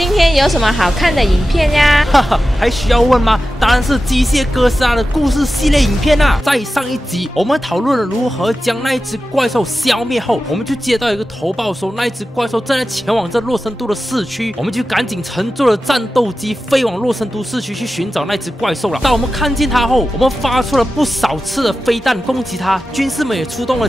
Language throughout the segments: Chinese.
今天有什么好看的影片呀？哈哈，还需要问吗？当然是机械哥斯拉的故事系列影片啦！在上一集，我们讨论了如何将那一只怪兽消灭后，我们就接到一个投报说那一只怪兽正在前往这洛森都的市区，我们就赶紧乘坐了战斗机飞往洛森都市区去寻找那只怪兽了。当我们看见它后，我们发出了不少次的飞弹攻击它，军士们也出动了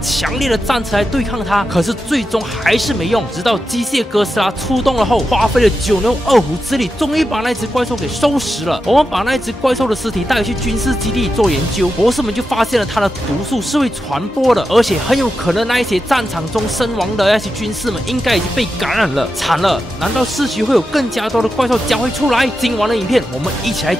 强烈的战车来对抗它，可是最终还是没用。直到机械哥斯拉出动了后，花费了九用二虎之力，终于把那只怪兽给收拾了。我们把那只。怪兽的尸体带去军事基地做研究，博士们就发现了它的毒素是会传播的，而且很有可能那一些战场中身亡的那些军士们应该已经被感染了，惨了！难道市区会有更加多的怪兽将会出来？今晚的影片我们一起来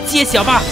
揭晓吧！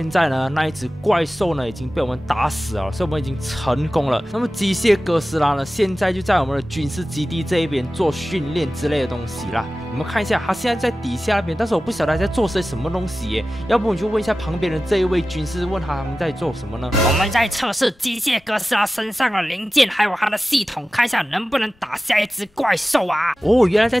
现在呢，那一只怪兽呢已经被我们打死了，所以我们已经成功了。那么机械哥斯拉呢，现在就在我们的军事基地这一边做训练之类的东西啦。我们看一下，他现在在底下那边，但是我不晓得他在做些什么东西耶。要不你就问一下旁边的这一位军师，问他他们在做什么呢？我们在测试机械哥斯拉身上的零件，还有它的系统，看一下能不能打下一只怪兽啊。哦，原来在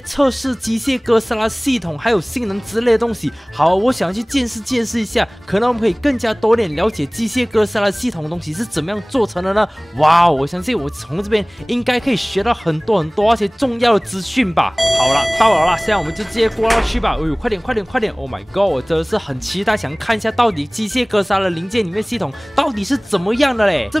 测试机械哥斯拉系统还有性能之类的东西。好，我想要去见识见识一下。可能我们可以更加多点了解机械哥斯拉系统的东西是怎么样做成的呢？哇，我相信我从这边应该可以学到很多很多而且重要的资讯吧。好了，到了啦，现在我们就直接过去吧。哎呦，快点快点快点！Oh my god，我真的是很期待，想看一下到底机械哥斯拉的零件里面系统到底是怎么样的嘞。这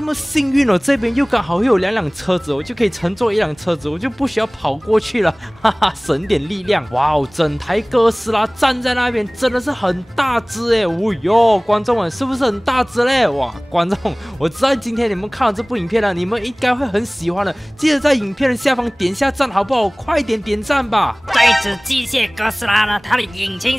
么幸运哦，这边又刚好又有两辆车子，我就可以乘坐一辆车子，我就不需要跑过去了，哈哈，省点力量。哇哦，整台哥斯拉站在那边真的是很大只哎，哦哟。观众们是不是很大只嘞？哇，观众，我知道今天你们看了这部影片了，你们应该会很喜欢的。记得在影片的下方点下赞，好不好？快点点赞吧！这只机械哥斯拉呢，它的引擎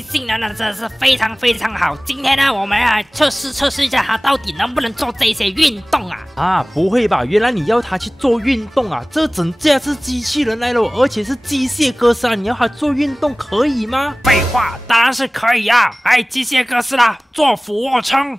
性能呢真的是非常非常好。今天呢，我们要来测试测试一下它到底能不能做这些运动啊？啊，不会吧？原来你要它去做运动啊？这整架是机器人来了，而且是机械哥斯拉，你要它做运动可以吗？废话，当然是可以啊！哎，机械哥斯拉做。俯卧撑，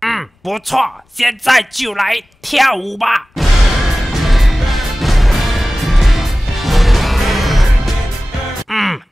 嗯，不错，现在就来跳舞吧。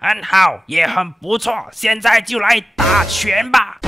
很好，也很不错，现在就来打拳吧。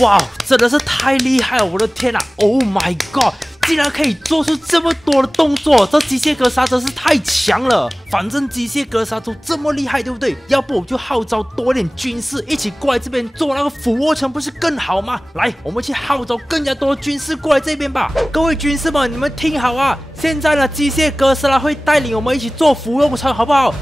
哇，真的是太厉害了！我的天呐 o h my God！竟然可以做出这么多的动作，这机械哥斯拉真是太强了。反正机械哥斯拉都这么厉害，对不对？要不我就号召多点军士一起过来这边做那个俯卧撑，不是更好吗？来，我们去号召更加多军士过来这边吧。各位军士们，你们听好啊！现在呢，机械哥斯拉会带领我们一起做俯卧撑，好不好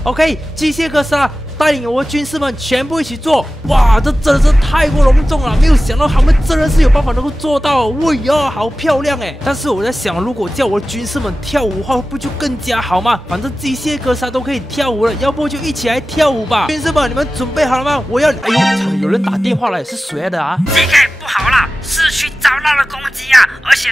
？OK，机械哥斯拉。带领我的军士们全部一起做，哇，这真的是太过隆重了！没有想到他们真的是有办法能够做到，喂呀，好漂亮哎！但是我在想，如果叫我的军士们跳舞的话，不就更加好吗？反正机械哥仨都可以跳舞了，要不就一起来跳舞吧！军士们，你们准备好了吗？我要……哎呦，有人打电话来，是谁的啊？DK 不好了，市区到了攻击啊，而且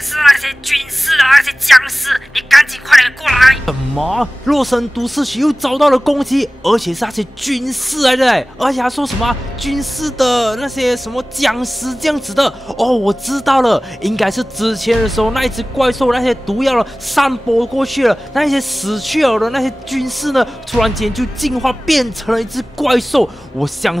是那些军事的那些僵尸，你赶紧快点过来！什么？洛森都市区又遭到了攻击，而且是那些军。事来的，而且还说什么军事的那些什么僵尸这样子的哦，我知道了，应该是之前的时候那一只怪兽那些毒药了散播过去了，那些死去了的那些军士呢，突然间就进化变成了一只怪兽。我相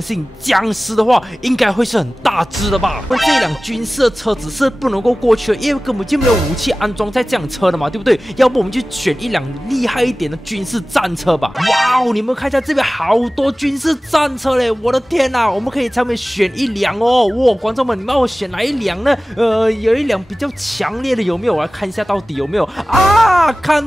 信僵尸的话应该会是很大只的吧？这辆军事的车子是不能够过去的，因为根本就没有武器安装在这辆车的嘛，对不对？要不我们就选一辆厉害一点的军事战车吧。哇哦，你们看一下这边好多。军事战车嘞！我的天哪，我们可以上面选一辆哦！哇，观众们，你们让我选哪一辆呢？呃，有一辆比较强烈的，有没有？我来看一下到底有没有啊？看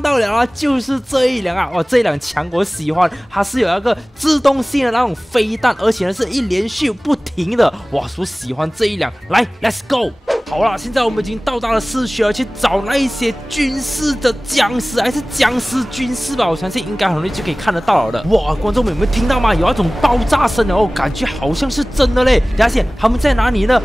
到了啊，就是这一辆啊！哇，这一辆强，我喜欢，它是有一个自动性的那种飞弹，而且呢是一连续不停的。哇，我喜欢这一辆，来，Let's go！好了，现在我们已经到达了市区要，去找那一些军事的僵尸，还是僵尸军事吧？我相信应该很容易就可以看得到了的。哇，观众们有没有听到吗？有那种爆炸声哦，感觉好像是真的嘞。等下先，他们在哪里呢？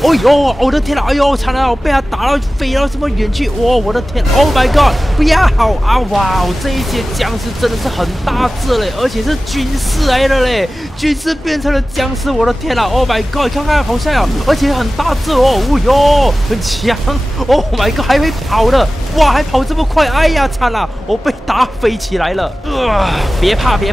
哦呦，我的天呐，哎呦，惨了，我被他打到飞到这么远去。哇，我的天，Oh my God，不要好啊！哇，这一些僵尸真的是很大只嘞，而且是军事来的嘞，军事变成了僵尸，我的天呐，Oh my God，看看好像啊，而且很大只哦，哦哟。很强，Oh my god，还会跑的，哇，还跑这么快，哎呀，惨了，我被打飞起来了，呃，别怕别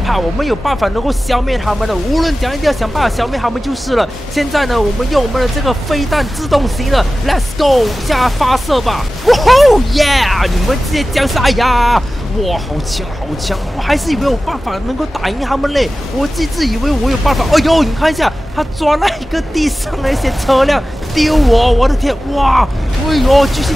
怕，我们有办法能够消灭他们的，无论怎样一定要想办法消灭他们就是了。现在呢，我们用我们的这个飞弹自动型的，Let's go，下发射吧，哇吼，Yeah，你们这些僵尸，哎呀。哇，好强好强！我还是以为有办法能够打赢他们嘞，我自自以为我有办法。哎呦，你看一下，他抓那一个地上的一些车辆丢我，我的天！哇，哎呦，继续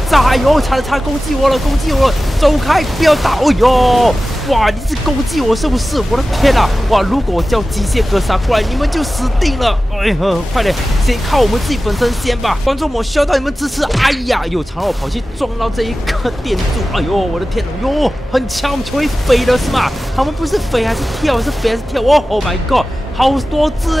炸！哎呦，差了差攻击我了，攻击我了，走开，不要打！哎呦！哇！你是攻击我是不是？我的天哪！哇！如果我叫机械哥杀过来，你们就死定了！哎呀，快点，先靠我们自己本身先吧！观众们需要到你们支持！哎呀，有长了，跑去撞到这一个电柱！哎呦，我的天！哟，很强，我们就会飞了是吗？他们不是飞还是跳？是飞还是跳？哦，Oh my God！好多只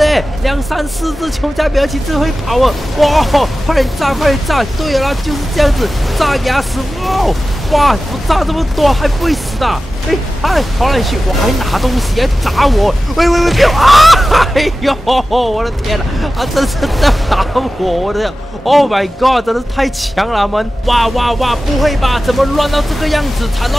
哎，两三四只球加表情真会跑啊！哇，快点炸，快点炸！对了，就是这样子，炸牙齿！哇哇，我炸这么多还不会死的？哎，哎，跑哪去？我还拿东西来砸我！喂喂喂，别啊！哎呦，我的天呐，啊，真是在打我！我的，Oh my God，真的是太强了！们，哇哇哇，不会吧？怎么乱到这个样子？惨了！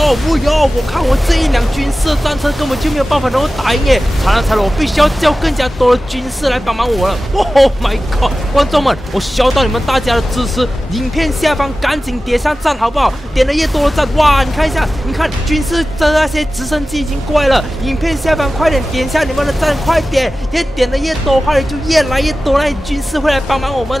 哦哟，我看我这一辆军事战车根本就没有办法能够打赢耶！惨了惨了，我必须要叫更加多的军事来帮忙我了！Oh my God，观众们，我需要到你们大家的支持，影片下方赶紧点上赞好不好？点的越多的赞，哇，你看一下，你看军事真。那些直升机已经过来了，影片下方快点点下你们的赞，快点，越点的越多，话就越来越多那些军事会来帮忙我们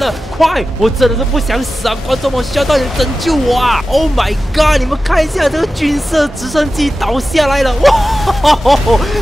的，快！我真的是不想死啊，观众们需要到人拯救我啊！Oh my god！你们看一下这个军事直升机倒下来了，哇！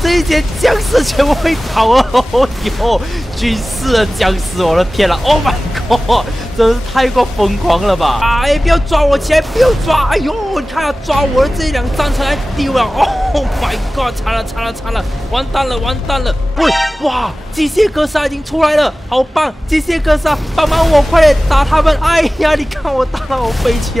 这一些僵尸全部会跑啊！哦哟，军事的僵尸，我的天了！Oh my god！真是太过疯狂了吧！哎，不要抓我起来，不要抓！哎呦，你看他抓我的这一辆战车来丢了！Oh my god！惨了惨了惨了，完蛋了完蛋了！喂，哇，机械哥杀已经出来了，好棒！机械哥杀，帮忙我，快点打他们！哎呀，你看我打到我飞起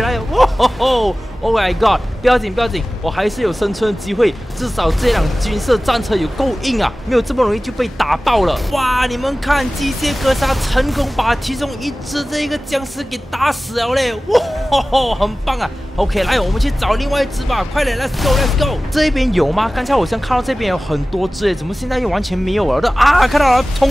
来，哇吼！Oh my god！不要紧不要紧，我还是有生存的机会。至少这辆军事战车有够硬啊，没有这么容易就被打爆了。哇！你们看，机械哥杀成功把其中一只这个僵尸给打死了嘞！哇，很棒啊！OK，来，我们去找另外一只吧，快点，Let's go，Let's go！这边有吗？刚才我像看到这边有很多只，怎么现在又完全没有了？的啊，看到了，冲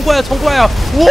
过来，冲过来啊！哇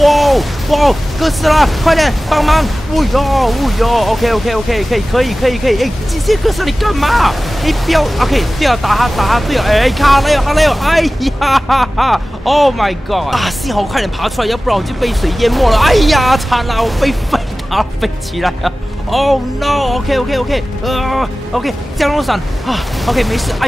哇哇！哥斯拉，快点帮忙！哦哟哦哟，OK，OK，OK，可以，可以，可以，可以！哎。机械哥斯拉你干嘛？你不要，OK，不要打他，打他队友。哎，卡了哟，卡了哟！哎呀哈哈，Oh my God！啊，幸好快点爬出来，要不然我就被水淹没了。哎呀，惨了，我被飞 打飞起来了。Oh no！OK，OK，OK，呃，OK，降落伞啊，OK，没事。哎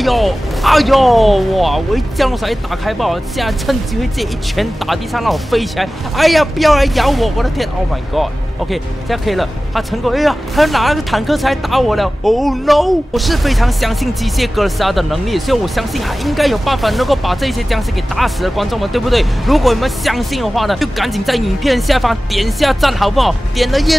呦，哎呦，哇！我一降落伞一打开吧，现在趁机会直接一拳打地上，让我飞起来。哎呀，不要来咬我！我的天，Oh my God！OK，这样可以了，他成功。哎呀，他拿了个坦克车来打我了。Oh no！我是非常相信机械哥斯拉的能力，所以我相信他应该有办法能够把这些僵尸给打死的，观众们，对不对？如果你们相信的话呢，就赶紧在影片下方点下赞，好不好？点的越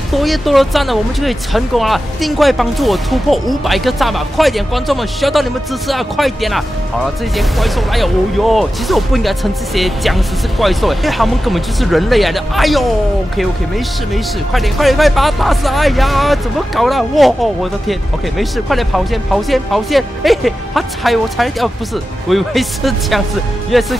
多越多的赞呢，我们就对成功了。尽快帮助我突破五百个赞吧！快点，观众们需要到你们支持啊！快点啊！好了，这些怪兽来了。哦哟，其实我不应该称这些僵尸是怪兽，因为他们根本就是人类来的。哎呦，OK OK，没事没事。快点，快点，快把他打死！哎呀，怎么搞的？哇哦，我的天！OK，没事，快点跑先，跑先，跑先！哎，他踩我踩掉，不是，我以为是僵尸，原来是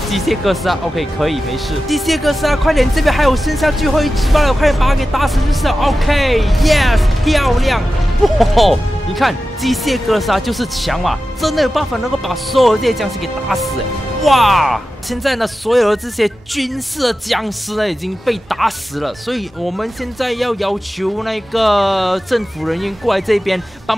机械哥斯拉。OK，可以，没事。机械哥斯拉，快点，这边还有剩下最后一只罢了，快点把它给打死就是。OK，Yes，漂亮！哇，你看。机械哥斯拉就是强嘛，真的有办法能够把所有这些僵尸给打死。哇！现在呢，所有的这些军事的僵尸呢已经被打死了，所以我们现在要要求那个政府人员过来这边帮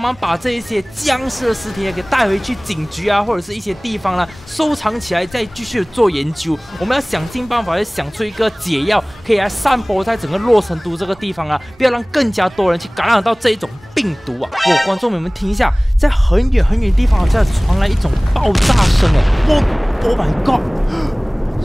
忙把这一些僵尸的尸体给带回去警局啊，或者是一些地方呢收藏起来，再继续做研究。我们要想尽办法，要想出一个解药，可以来散播在整个洛神都这个地方啊，不要让更加多人去感染到这一种病毒啊！我观众们们听一下，在很远很远的地方好像传来一种爆炸声哎，我，Oh my God！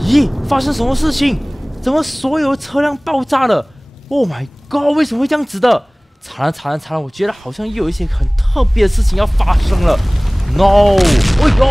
咦，发生什么事情？怎么所有车辆爆炸了？Oh my god！为什么会这样子的？惨了惨了惨了！我觉得好像又有一些很特别的事情要发生了。No！哎呦，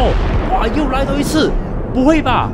哇，又来了一次！不会吧？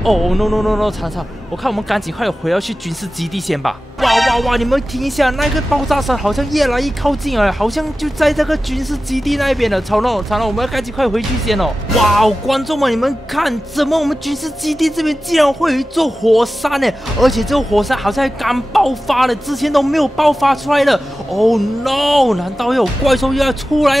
哦，no no no no！惨惨！我看我们赶紧快点回要去军事基地先吧。哇哇哇！你们听一下，那个爆炸声好像越来越靠近了，好像就在这个军事基地那边了。吵闹吵闹，我们要赶紧快回去先哦。哇，观众们，你们看，怎么我们军事基地这边竟然会有一座火山呢？而且这个火山好像刚爆发了，之前都没有爆发出来的。Oh no！难道有怪兽又要出来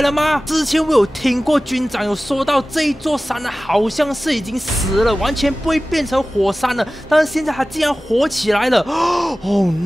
了吗？之前我有听过军长有说到，这一座山呢好像是已经死了，完全不会变成火山了。但是现在它竟然火起来了。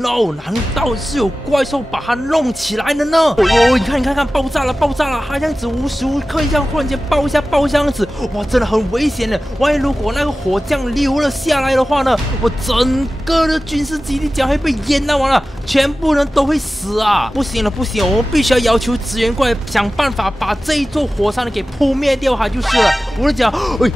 no 难道是有怪兽把它弄起来了呢？哦，你看，你看看，爆炸了，爆炸了！它这样子无时无刻这样忽然间爆一下，爆这样子，哇，真的很危险的。万一如果那个火将流了下来的话呢？我整个的军事基地将会被淹到完了，全部人都会死啊！不行了，不行，我们必须要要求支援过来，想办法把这一座火山给扑灭掉，它就是了。我跟你讲，哎，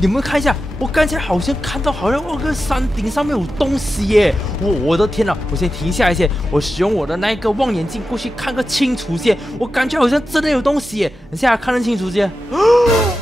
你们看一下。我刚才好像看到，好像那个山顶上面有东西耶！我我的天呐！我先停下来先，我使用我的那个望远镜过去看个清楚些。我感觉好像真的有东西耶！等下看得清楚些。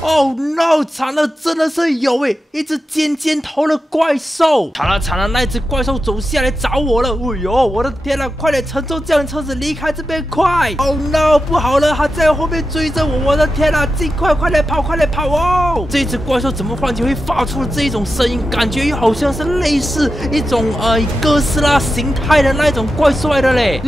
哦 no！惨了，真的是有诶，一只尖尖头的怪兽！惨了惨了，那只怪兽走下来找我了！哎呦，我的天呐！快点乘坐这辆车子离开这边，快！哦 no！不好了，它在后面追着我！我的天呐！尽快快点跑，快点跑哦！这只怪兽怎么然间会发出了这一种声音？感觉又好像是类似一种呃哥斯拉形态的那种怪帅的嘞！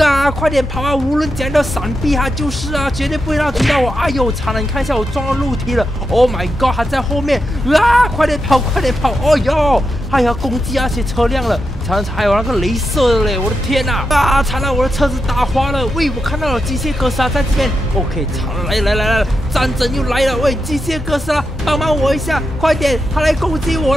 啊，快点跑啊！无论怎样闪避啊就是啊，绝对不会让他追到我！哎呦，惨了！你看一下，我撞到楼梯了！Oh my god！还在后面啊！快点跑，快点跑！哦呦，还要攻击那些车辆了。惨惨，还有那个镭射的嘞！我的天呐！啊，惨了，我的车子打滑了！喂，我看到了机械哥斯拉在这边。OK，惨了，来来来来，战争又来了！喂，机械哥斯拉，帮帮我一下，快点，他来攻击我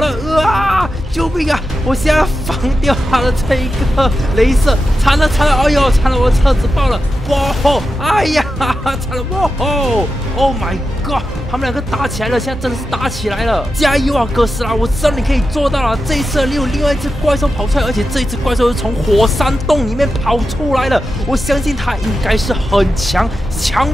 了！啊，救命啊！我现在放掉他的这一个镭射，惨了惨了！哎呦，惨了，我的车子爆了！哇吼！哎呀，惨了！哇吼！Oh my god！他们两个打起来了，现在真的是打起来了！加油啊，哥斯拉！我知道你可以做到了。这一次你有另外一只怪兽跑出来，而且这一只怪兽是从火山洞里面跑出来的。我相信它应该是很强，强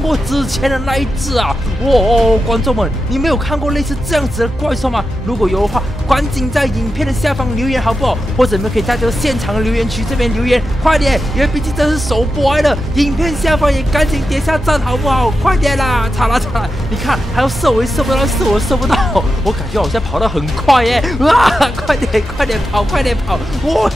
过之前的那一只啊！哇，观众们，你没有看过类似这样子的怪兽吗？如果有的话，赶紧在影片的下方留言好不好？或者你们可以在这个现场留言区这边留言，快点！因为毕竟这是首播来的，影片下方也赶紧点下赞好不好？快点啦！惨啦惨啦，你看还要。射我射不到，射我射不到，我感觉好像跑得很快耶！哇，快点快点跑，快点跑！哇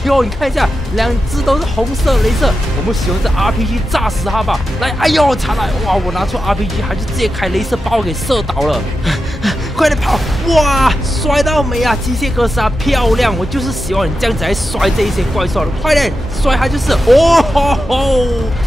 哟，你看一下，两只都是红色镭射，我们使用这 RPG 炸死它吧！来，哎呦，惨了！哇，我拿出 RPG 还是直接开镭射把我给射倒了！快点跑！哇，摔到没啊？机械哥斯拉漂亮，我就是喜欢你这样子来摔这一些怪兽的，快点摔它就是！哦吼吼！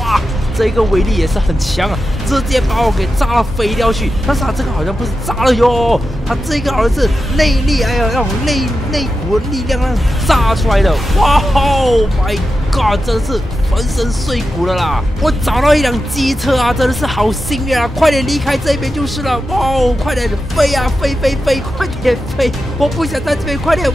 哇！这个威力也是很强啊，直接把我给炸到飞掉去。但是他这个好像不是炸了哟，他这个好像是内力，哎呀，那种内内骨力量让炸出来的。哇吼，My God，真是粉身碎骨了啦！我找到一辆机车啊，真的是好幸运啊！快点离开这边就是了。哇哦，快点飞啊，飞飞飞，快点飞！我不想在这边，快点！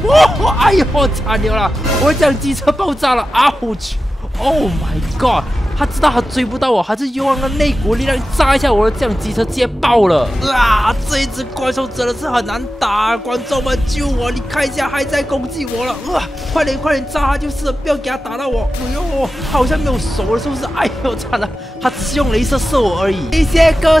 哇，哦哎呦，我惨了，我这辆机车爆炸了啊！我去，Oh my God！他知道他追不到我，还是用那个内骨力量炸一下我的这辆机车，直接爆了！啊，这一只怪兽真的是很难打，观众们救我！你看一下，还在攻击我了！啊，快点快点炸他就是，不要给他打到我！哎呦，好像没有熟了，是不是？哎呦，惨了，他只是用镭射射我而已！一些哥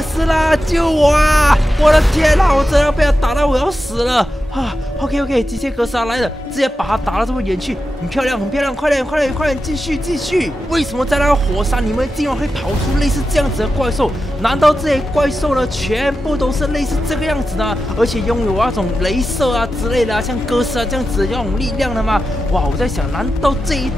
斯拉救我啊！我的天哪，我真的被他打到我要死了！啊，OK OK，机械哥斯拉来了，直接把他打到这么远去，很漂亮，很漂亮，快点，快点，快点，继续，继续。为什么在那个火山里面竟然会跑出类似这样子的怪兽？难道这些怪兽呢，全部都是类似这个样子呢？而且拥有那种镭射啊之类的啊，像哥斯拉这样子的这种力量的吗？哇，我在想，难道这一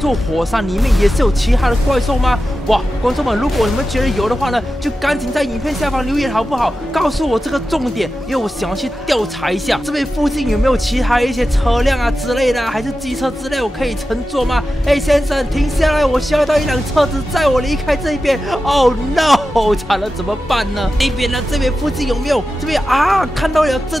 座火山里面也是有其他的怪兽吗？哇，观众们，如果你们觉得有的话呢，就赶紧在影片下方留言好不好？告诉我这个重点，因为我想要去调查一下这边附近有没有其他一些车辆啊之类的，还是机车之类，我可以乘坐吗？哎，先生，停下来，我需要到一辆车子载我我离开这边。Oh no，惨了，怎么办呢？那边呢？这边附近有没有？这边啊，看到了，真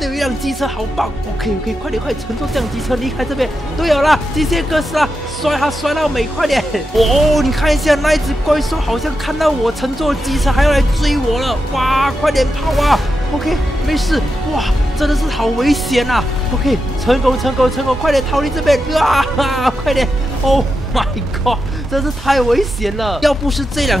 的有一辆机车，好棒！OK，OK，快点，快点乘坐这辆机车离开这边。对了，机械哥斯拉，摔它摔到美，快点！哦，你看一下那一只怪兽，好像看到我乘坐机车，还要来追我了。哇，快点跑啊！OK，没事。哇，真的是好危险啊！OK，成功，成功，成功，快点逃离这边！啊，快点！Oh my god！真是太危险了！要不是这辆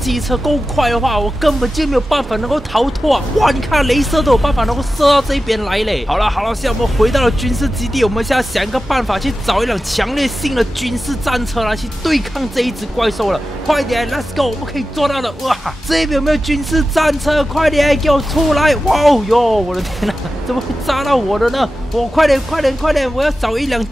机车够快的话，我根本就没有办法能够逃脱啊！哇，你看，镭射都有办法能够射到这边来嘞！好了好了，现在我们回到了军事基地，我们现在想一个办法去找一辆强烈性的军事战车来去对抗这一只怪兽了。快点，Let's go！我们可以做到的！哇，这边有没有军事战车？快点给我出来！哇哦哟，我的天哪，怎么会炸到我的呢？我快点快点快点！我要找一辆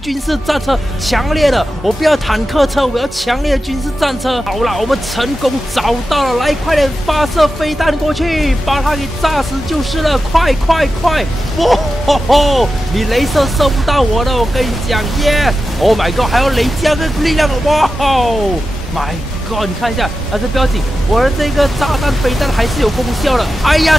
军事战车，强烈的！我不要坦克车，我要强烈的军。事战车，好了，我们成功找到了，来，快点发射飞弹过去，把它给炸死就是了，快快快！哇吼吼，你镭射射不到我的，我跟你讲，Yes！Oh my god，还有雷加的力量，哇吼！My god，你看一下，啊，这不要紧，我的这个炸弹飞弹还是有功效的。哎呀，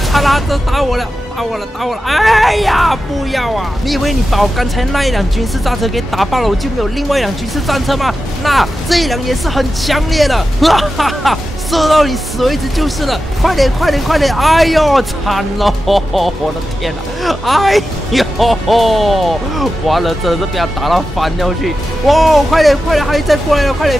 他拉着打我了。打我了，打我了！哎呀，不要啊！你以为你把我刚才那一辆军事战车给打爆了，我就没有另外一辆军事战车吗？那这一两也是很强烈的，哈哈哈！射到你死为止就是了！快点，快点，快点！哎呦，惨了！我的天哪！哎呦，完了，真的是被他打到翻掉去！哇，快点，快点，还再过来了！快点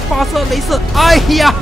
发射镭射！哎呀！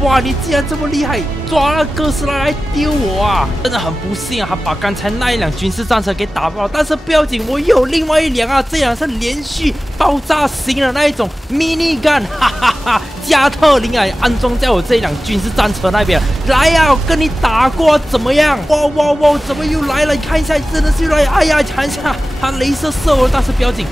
哇，你竟然这么厉害，抓了哥斯拉来丢我啊！真的很不幸啊，他把刚才那一辆军事战车给打爆。但是不要紧，我有另外一辆啊，这辆是连续爆炸型的那一种 mini gun，哈哈哈，加特林啊，安装在我这一辆军事战车那边。来呀，我跟你打过怎么样？哇哇哇，怎么又来了？你看一下，真的是来！哎呀，看一下，他镭射射我，但是不要紧，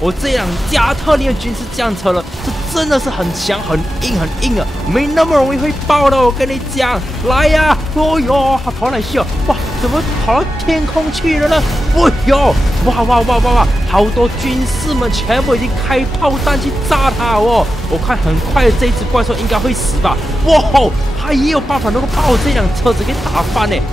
我这辆加特林的军事战车了，这真的是很强、很硬、很硬啊，没那么容易会。爆的！我跟你讲，来呀！哦哟，他跑哪去啊？哇，怎么跑到天空去了呢？哦哟，哇哇哇哇哇！好多军士们全部已经开炮弹去炸他哦！我看很快这只怪兽应该会死吧？哇吼！他也有办法能够把我这辆车子给打翻呢，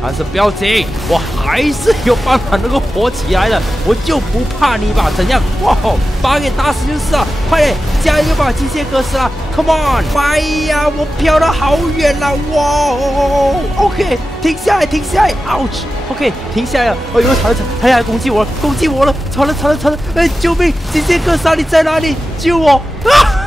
但是不要紧，我还是有办法能够活起来的，我就不怕你吧？怎样？哇吼，把他给打死就是了！快点，加油吧，机械哥斯拉！Come on！哎呀，我飘得好远了！哇！OK，停下来，停下来！Ouch！OK，停下来了！哎呦，惨了惨，他要攻击我了，攻击我了！惨了惨了惨了！哎，救命！机械哥斯拉你在哪里？救我！啊！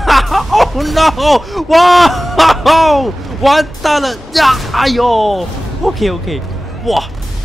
Oh no！哇！完蛋了呀！哎呦，OK OK，哇，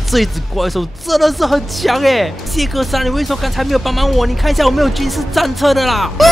这一只怪兽真的是很强哎！谢哥三，你为什么刚才没有帮忙我？你看一下，我没有军事战车的啦！啊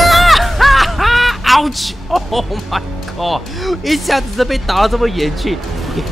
哈哈，Ouch！Oh my god！一下子是被打到这么远去，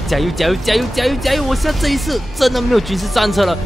加油加油加油加油加油！我现在这一次真的没有军事战车了！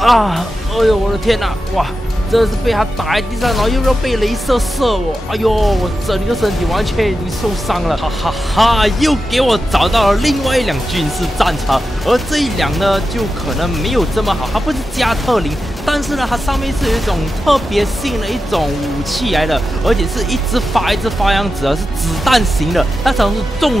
啊！哎呦，我的天哪！哇！真的是被他打在地上，然后又要被镭射射我，哎呦，我整个身体完全已经受伤了，哈哈哈！又给我找到了另外一辆军事战车，而这一辆呢，就可能没有这么好，它不是加特林。但是呢，它上面是有一种特别性的一种武器来的，而且是一直发一直发样子啊，是子弹型的，那常是重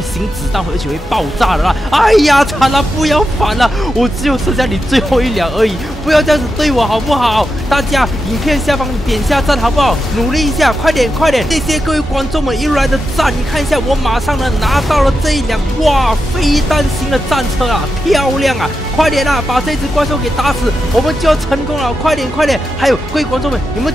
型子弹，而且会爆炸的啦！哎呀，惨了，不要反了，我只有剩下你最后一辆而已，不要这样子对我好不好？大家影片下方点下赞好不好？努力一下，快点快点！谢谢各位观众们一路来的赞，你看一下，我马上呢拿到了这一辆哇飞弹型的战车啊，漂亮啊！快点啊，把这只怪兽给打死，我们就要成功了！快点快点！还有各位观众们，你们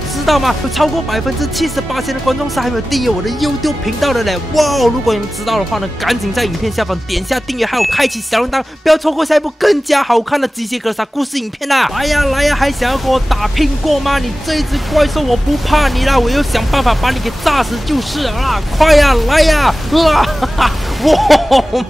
知道吗？有超过百分之七十八的观众是还没有订阅我的 YouTube 频道的嘞！哇，如果你们知道的话呢，赶紧在影片下方点下订阅，还有开启小铃铛，不要错过下一部更加好看的机械哥杀故事影片啦！来呀来呀，还想要跟我打拼过吗？你这一只怪兽我不怕你啦，我要想办法把你给炸死就是了啦！快呀来呀！哇哈哈！哇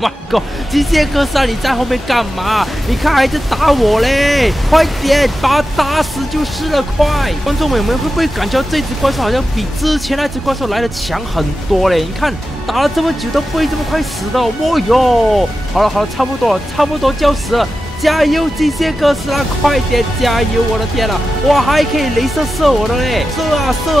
，My God！机械哥杀你在后面干嘛？你看还在打我嘞！快点把他打死就是了！快，观众们，你们会不会感觉这只怪兽好像比之前那只怪兽来的强很多嘞？你看打了这么久都不会这么快死的！哦哟，好了好了，差不多了，差不多就要死了。加油，机械哥斯拉，快点加油！我的天呐，哇，还可以镭射射我的嘞，射啊射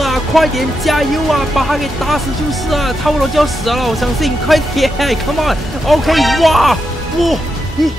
啊，快点加油啊，把他给打死就是啊，差不多就要死了，我相信，快点，Come on，OK，哇，哇，咦，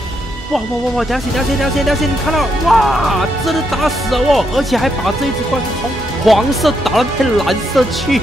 哇哇哇哇，等下先，等下先，等下先，等下先，你看到，哇，真的打死了哦，而且还把这一只怪兽从黄色打到变蓝色去，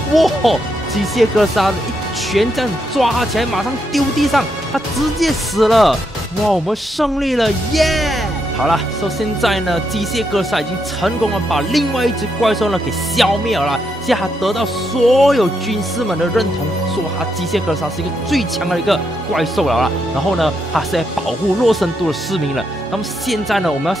哇，机械哥斯拉一拳这样抓起来，马上丢地上，他直接死了。哇，我们胜利了，耶！好了，说现在呢，机械哥斯拉已经成功的把另外一只怪兽呢给消灭了，现在得到所有军士们的认同，说他机械哥斯拉是一个最强的一个怪兽了啦。然后呢，他是来保护洛森都的市民了。那么现在呢，我们要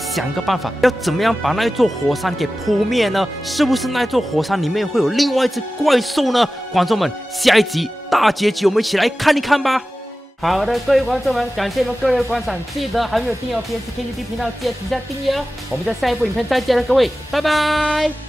想一个办法，要怎么样把那一座火山给扑灭呢？是不是那座火山里面会有另外一只怪兽呢？观众们，下一集大结局，我们一起来看一看吧。好的，各位观众们，感谢你们各位的观赏，记得还没有订阅 PS KGD 频道，记得底下订阅哦。我们在下一部影片再见了，各位，拜拜。